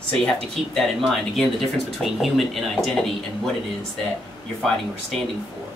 So you have to keep that in mind. Again, the difference between human and identity and what it is that you're fighting or standing for.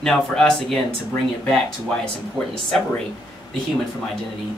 Now, for us, again, to bring it back to why it's important to separate the human from identity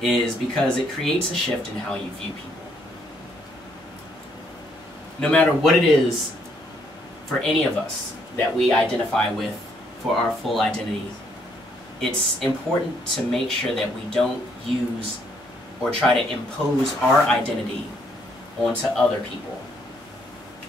is because it creates a shift in how you view people. No matter what it is for any of us that we identify with for our full identity, it's important to make sure that we don't use or try to impose our identity onto other people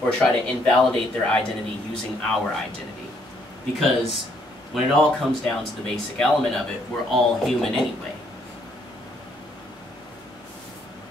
or try to invalidate their identity using our identity. Because when it all comes down to the basic element of it, we're all human anyway.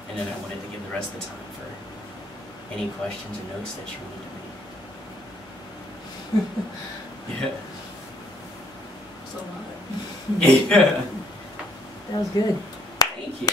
And then I wanted to give the rest of the time for any questions or notes that you wanted to make. yeah. So lot. Yeah. That was good. Thank you.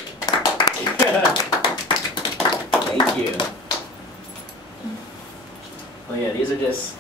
Thank you. Well, yeah, these are just.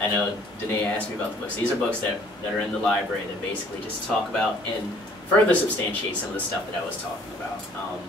I know Danae asked me about the books. These are books that, that are in the library that basically just talk about and further substantiate some of the stuff that I was talking about. Um,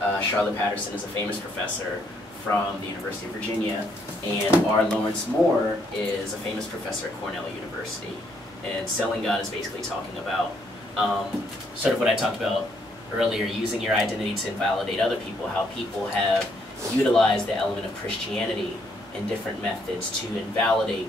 uh, Charlotte Patterson is a famous professor from the University of Virginia, and R. Lawrence Moore is a famous professor at Cornell University. And Selling God is basically talking about um, sort of what I talked about earlier, using your identity to invalidate other people, how people have utilized the element of Christianity in different methods to invalidate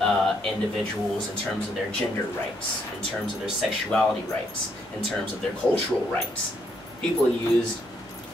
uh, individuals in terms of their gender rights, in terms of their sexuality rights, in terms of their cultural rights. People used,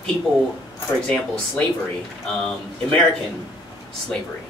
people, for example, slavery, um, American slavery,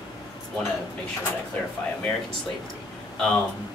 want to make sure that I clarify, American slavery. Um,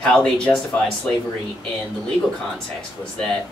how they justified slavery in the legal context was that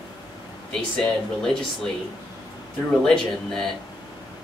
they said religiously, through religion, that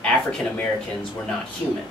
African Americans were not human.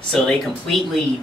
So they completely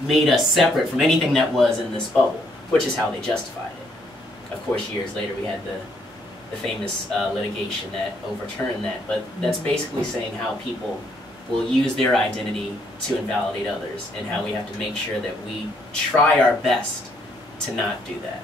made us separate from anything that was in this bubble, which is how they justified it. Of course, years later, we had the, the famous uh, litigation that overturned that, but that's basically saying how people will use their identity to invalidate others, and how we have to make sure that we try our best to not do that.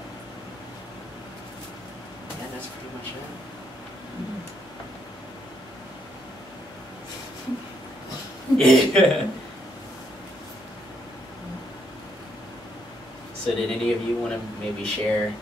Yeah, that's pretty much it. Yeah. So did any of you want to maybe share?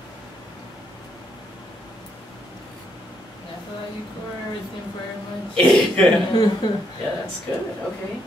I feel like you covered everything very much. yeah. yeah, that's good. Okay.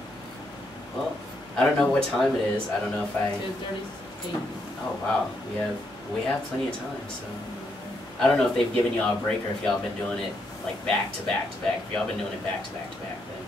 Well, I don't know what time it is. I don't know if I. Two thirty-eight. Oh wow, we have we have plenty of time. So mm-hmm. I don't know if they've given y'all a break or if y'all been doing it like back to back to back. If y'all been doing it back to back to back, then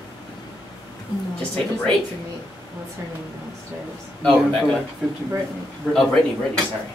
Mm-hmm. Just take a break. To meet. What's her name downstairs? Oh, Yeah, for Rebecca. like 15 Brittany. oh Brittany, Brittany, sorry.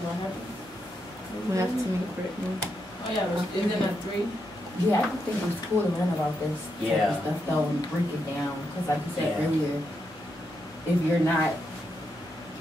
What happened? We have to meet Brittany. Oh, yeah, it was- is it at three? Yeah, I think it's cool to learn about this type Yeah. of stuff though and break it down. Because like you said Yeah. earlier, if you're not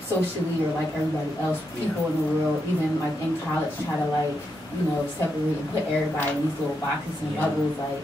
socially or like everybody else, Yeah. people in the world, even like in college, try to like you know separate and put everybody in these little boxes and Yeah. bubbles. Like,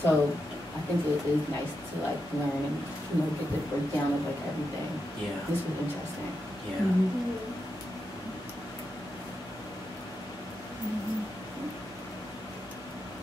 so I think it is nice to like learn and you know get the breakdown of like everything. Yeah, This was interesting. yeah. Mm-hmm.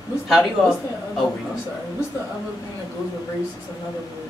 What's the- How do you all- what's the other- oh, I'm sorry, what's the other thing that goes with race? It's another word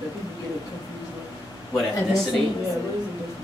that people get confused with. What ethnicity? Ethnicity. Yeah, what is the difference?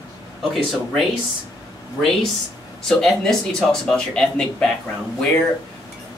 Okay, so race, race. So ethnicity talks about your ethnic background. Where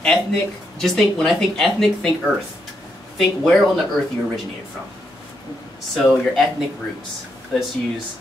ethnic, just think when I think ethnic, think Earth. Think where on the Earth you originated from. So your ethnic roots. Let's use.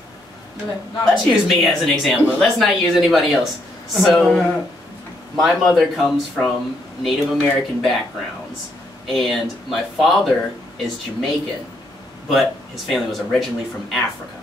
No, let's use me as an example. Let's not use anybody else. So my mother comes from Native American backgrounds, and my father is Jamaican, but his family was originally from Africa.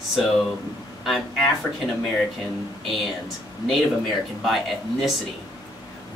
So I'm African American and Native American by ethnicity.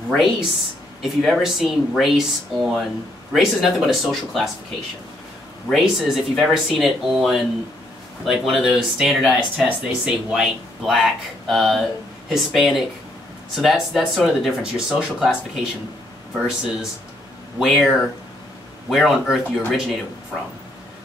Race, if you've ever seen race on, race is nothing but a social classification. Race is, if you've ever seen it on like one of those standardized tests, they say white, black, uh, Hispanic. So that's that's sort of the difference. Your social classification versus where where on earth you originated from.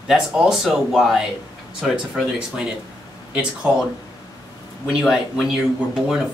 That's also why, sort of to further explain it, it's called when you when you were born of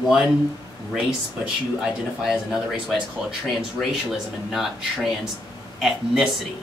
one race, but you identify as another race, why it's called transracialism and not trans ethnicity.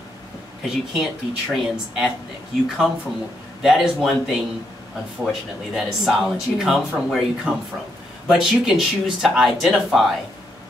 Because you can't be trans ethnic. You come from, that is one thing, unfortunately, that is solid. You come from where you come from. But you can choose to identify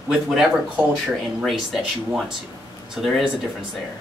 with whatever culture and race that you want to. So there is a difference there.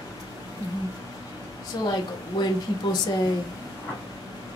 Mm-hmm. So like when people say,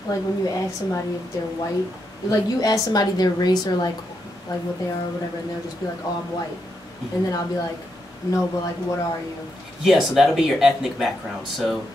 like when you ask somebody if they're white, like you ask somebody their race or like, like what they are or whatever, and they'll just be like, oh, I'm white, and then I'll be like, no, but like, what are you? Yeah, so that'll be your ethnic background. So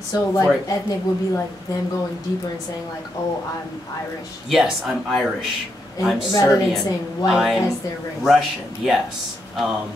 So like For- ethnic would be like them going deeper and saying like, oh, I'm Irish, yes, I'm Irish. and I'm rather Serbian. than saying white I'm as their race. Russian, yes. Um,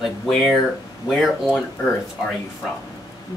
like where where on earth are you from? Mm.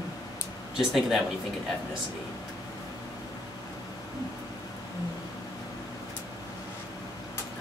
Just think of that when you think of ethnicity.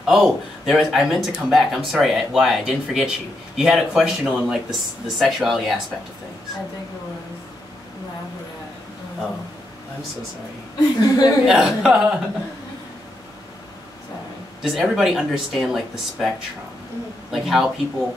Oh, there was. I meant to come back. I'm sorry. I, why I didn't forget you. You had a question on like the the sexuality aspect of things. I think it was. I forgot. Oh, Um, I'm so sorry. Sorry. Does everybody understand like the spectrum? Mhm. like how people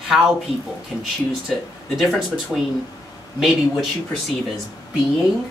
how people can choose to the difference between maybe what you perceive as being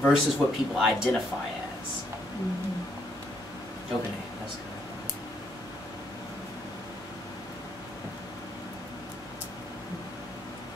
versus what people identify as Mhm. okay that's good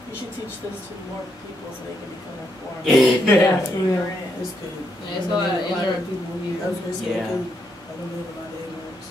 You should teach this to more people so they can become informed. Yeah. Yeah, for real. It's good. Yeah, it's a lot of ignorant people I here. was gonna say, Yeah. good. I don't live a lot of ignorance.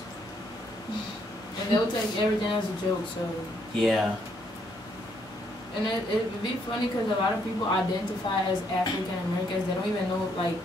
And they'll take everything as a joke, so. yeah And it, it would be funny because a lot of people identify as African Americans. They don't even know, like,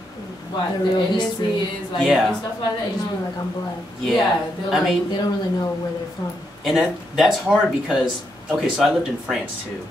what Their the real ethnicity history. is, like, Yeah. and stuff like that, you just be know. like, I'm black. yeah, they'll I like- mean They don't really know where they're from. and that that's hard because okay so i lived in france too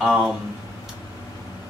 um,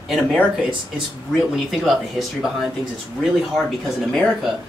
in america it's it's real when you think about the history behind things it's really hard because in america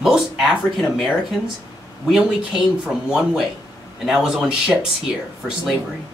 most african americans we only came from one way and that was on ships here for slavery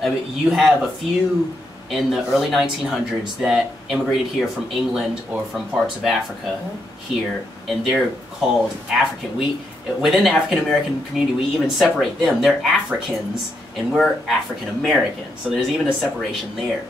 I mean, you have a few in the early 1900s that immigrated here from England or from parts of Africa here, and they're called African. We within the African American community, we even separate them. They're Africans, and we're African American. So there's even a separation there.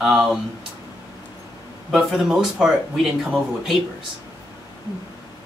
Um, but for the most part, we didn't come over with papers.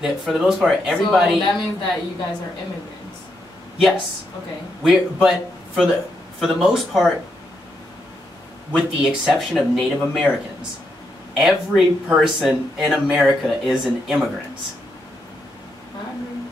That for the most part, everybody. So that means that you guys are immigrants. yes, Okay. we're but for the for the most part, with the exception of Native Americans, every person in America is an immigrant. I agree.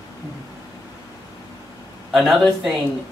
Another thing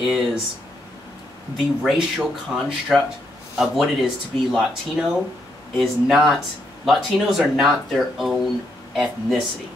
is the racial construct of what it is to be Latino is not Latinos are not their own ethnicity.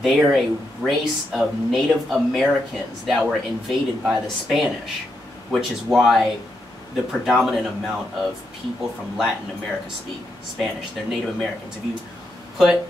They are a race of Native Americans that were invaded by the Spanish, which is why the predominant amount of people from Latin America speak Spanish. They're Native Americans. If you put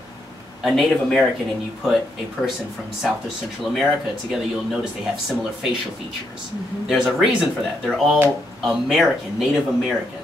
a Native American and you put a person from South or Central America together, you'll notice they have similar facial features. There's a reason for that. They're all American, Native American.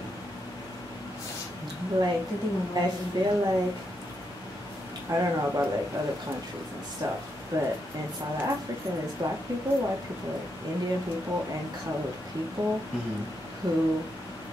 Like, Good thing I'm I white. feel like, I don't know about like other countries and stuff, but in South Africa, there's black people, white people, Indian people, and colored people Mm-hmm. who,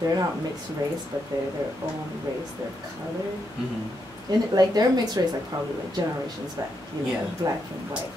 they're not mixed race, but they're their own race, they're colored. Mm-hmm. And like they're mixed race, like probably like generations back, you know, Yeah. black and white,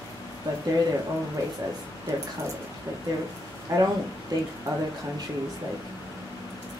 but they're their own race as their color. Like they're, I don't think other countries like,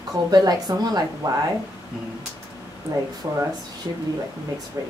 call, but like someone like Y, Mm-hmm. like for us should be like mixed race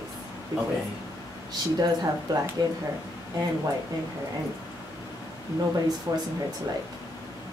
because Okay. she does have black in her and white in her, and nobody's forcing her to like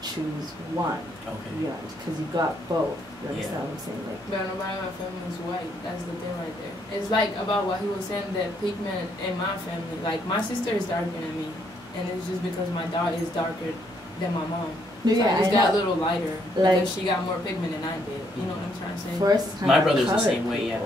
choose one. Okay. Yeah, because you got both. You Yeah. understand what I'm saying? Like, But nobody in my family is white. That's the thing right there. It's like about what he was saying that pigment in my family. Like my sister is darker than me, and it's just because my daughter is darker than my mom. So yeah, I just I got a little lighter Like- because she got more pigment than I did. You know what I'm trying to say? For us, My like brother's the same way, yeah.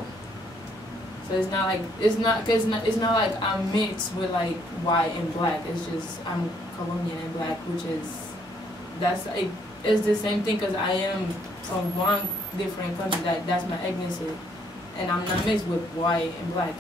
So it's not like it's not cause it's not, it's not like I'm mixed with like white and black. It's just I'm Colombian and black, which is that's like it's the same thing because I am from one different country. That that's my ethnicity, and I'm not mixed with white and black,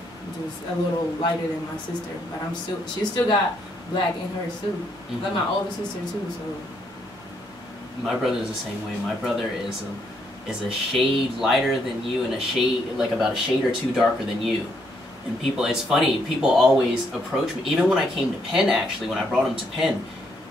is a little lighter than my sister. But I'm still she still got black in her too. Mhm. Like my older sister too. So My brother is the same way. My brother is a, is a shade lighter than you and a shade like about a shade or two darker than you. And people, it's funny. People always approach me. Even when I came to Penn, actually, when I brought him to Penn,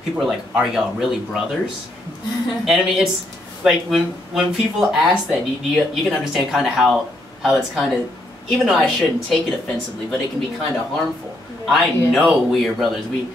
people are like, "Are y'all really brothers?" and I mean, it's like when when people ask that, you you, you can understand kind of how how it's kind of. Even though I shouldn't take it offensively, but it can be kind of harmful. I Yeah. know we are brothers. We,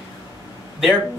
there,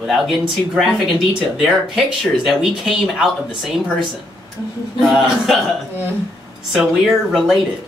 without getting too graphic and detailed, there are pictures that we came out of the same person. Uh, so we're related,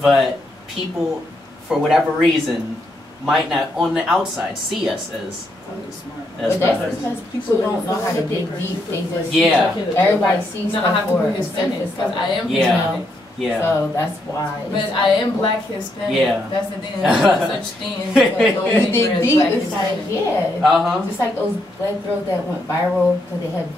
but people, for whatever reason, might not on the outside see us as Probably smart. But that's because people don't know how to dig deep. They just Yeah. everybody sees no, I stuff have to for be a Hispanic surface because I am Yeah. Hispanic. Yeah. So that's why. But it's- I am black Hispanic. Yeah. That's the thing. There's no such thing as like, You Dominican dig or deep. black It's like Hispanic. yeah. Uh huh. Just like those black girls that went viral because they had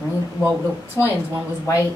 green. Well, the twins. One was white.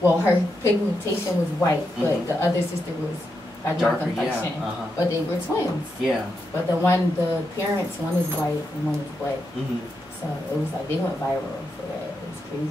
Well, her pigmentation was white, but Mhm. the other sister was a dark Darker. Yeah. complexion. Uh huh. But they were twins. Yeah. But the one, the parents, one is white and one is black. hmm So it was like they went viral for that. It's crazy.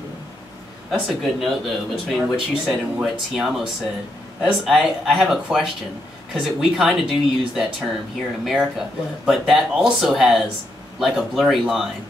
That's a good note, though, between what you said and what Tiamo said. That's, I, I have a question, because we kind of do use that term here in America, But but that also has like a blurry line.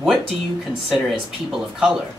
What do you consider as people of color?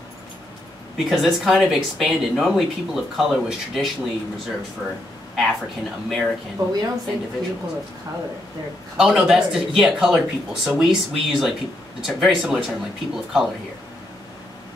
Because it's kind of expanded. Normally, people of color was traditionally reserved for African American. But we don't say Individuals. people of color. They're Oh no, that's the, yeah, colored people. So we we use like peop the ter- very similar term like people of color here,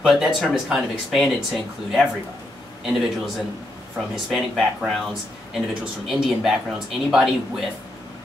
but that term is kind of expanded to include everybody, individuals in from Hispanic backgrounds, individuals from Indian backgrounds, anybody with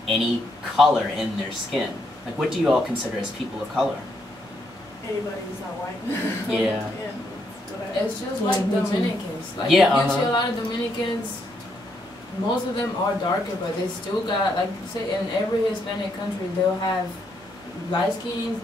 any color in their skin. Like, what do you all consider as people of color? Anybody who's not white. Yeah. that's what I- It's just like. Dominicans. Like Yeah, you see uh-huh. a lot of Dominicans. Most of them are darker, but they still got like you say in every Hispanic country they'll have light skin,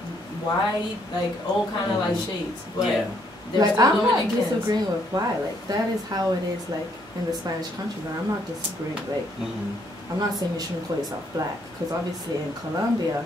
white, like all kind of like Mhm. shades. But yeah. like still I'm not Dominicans. disagreeing with why. Like that is how it is. Like in the Spanish country, but I'm not disagreeing. Like hmm I'm not saying you shouldn't call yourself black because obviously in Colombia,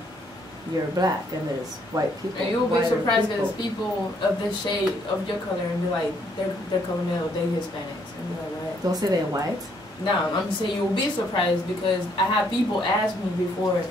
you're black and there's white people. And you'll be surprised people. because people of the shade of your color and be like they're they're Colombian, they Hispanics, and be like right. Don't say they're white. No, I'm saying you'll be surprised because I have people ask me before,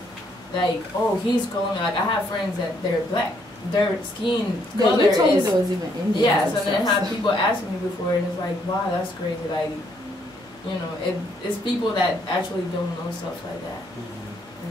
like, oh, he's Colombian. Like I have friends that they're black. Their skin Yeah, color you told me is there was even Indians. yeah. and So then I have people ask me before, and it's like, wow, that's crazy. Like, you know, it, it's people that actually don't know stuff like that. Mm-hmm.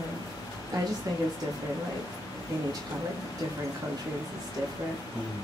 Yeah. I just think it's different. Like in each country, different countries, it's different. Mm-hmm.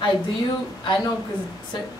I do you. I know because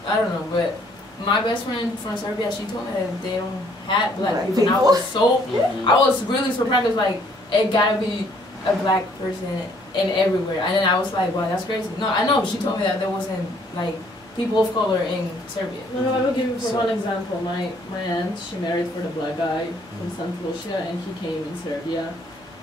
I don't know, but my best friend from Serbia, she told me that they don't have black, Black people. And I was so Mhm. I was really surprised. It's like it gotta be a black person in everywhere, and then I was like, wow, that's crazy. No, I know she told me that there wasn't like people of color in Serbia. No, no, I will give you for So- one example. My my aunt, she married for the black guy from St. Lucia, and he came in Serbia.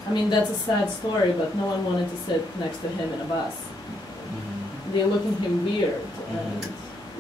I mean, that's a sad story, but no one wanted to sit next to him in a bus. Mhm. They look at him weird, and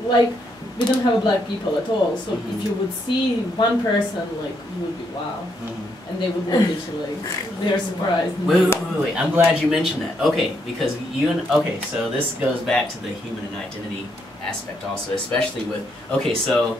like we don't have black people at all. So Mhm. if you would see one person, like you would be wow, Mhm. and they would look at you like they're surprised. Wait, wait, wait, wait. I'm glad you mentioned that. Okay, because you and okay, so this goes back to the human and identity aspect also, especially with okay, so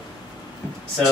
so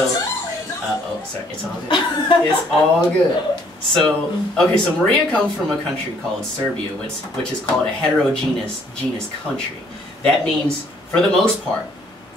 uh, oh sorry, it's all good. It's all good. So okay, so Maria comes from a country called Serbia, which which is called a heterogeneous genus country. That means for the most part,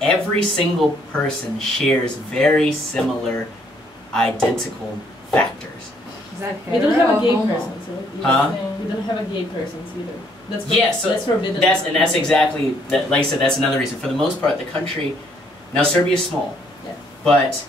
every single person shares very similar identical factors. Is that We don't have a gay person, so you- Huh? we don't have a gay person either. That's for- Yeah, so that's forbidden. That's and that's exactly that. Like I said, that's another reason. For the most part, the country now Serbia is small, Yeah. but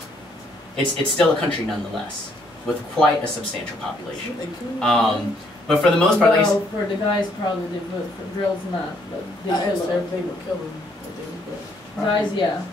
it's it's still a country nonetheless with quite a substantial population. Um, but for the most part, like I well, said, for the guys probably they would, for girls not, but they I asked kill them. they would kill them. but they would, but- Guys, yeah.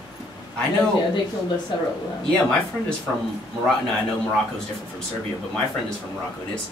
I Yeah, know. they killed uh, several of them. Yeah, my friend is from Morocco. Now I know Morocco is different from Serbia, but my friend is from Morocco, and it's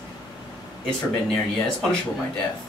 it's forbidden there. Yeah, it's punishable by death.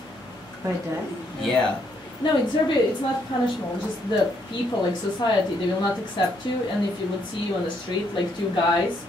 By death? Yeah. No, in Serbia it's not punishable. just the people, like society, they will not accept you, and if you would see you on the street, like two guys,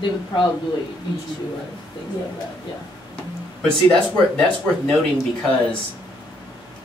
they would probably beat you and things like that, yeah. But see, that's worth that's worth noting because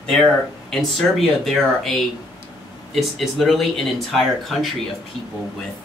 there in Serbia there are a it's it's literally an entire country of people with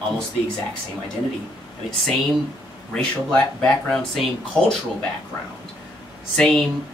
almost the exact same identity. I mean, same racial black background, same cultural background, same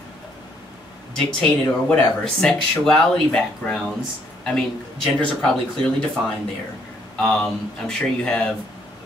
dictated or whatever sexuality backgrounds. I mean, genders are probably clearly defined there. Um, I'm sure you have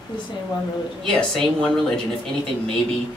The same one religion. yeah, same one religion. If anything, maybe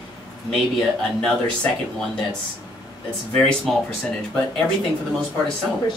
maybe a, another second one that's that's very small percentage, but everything for the most part is similar.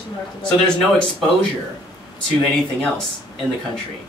So there's no exposure to anything else in the country.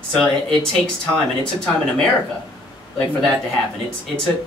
So it, it takes time, and it took time in America, like for that to happen. It's it took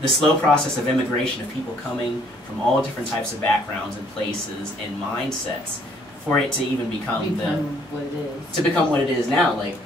the slow process of immigration of people coming from all different types of backgrounds and places and mindsets for it to even become, the what it is. to become what it is now. Like,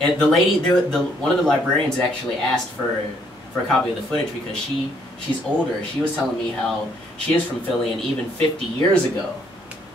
and the lady, the, the one of the librarians actually asked for for a copy of the footage because she she's older. She was telling me how she is from Philly, and even 50 years ago,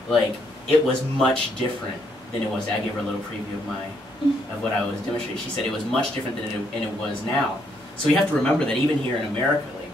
like it was much different than it was. I gave her a little preview of my of what I was demonstrating. She said it was much different than it, than it was now. So we have to remember that even here in America, like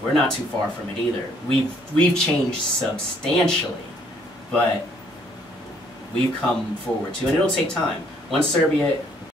we're not too far from it either. We've we've changed substantially, but we've come forward too, and it'll take time. Once Serbia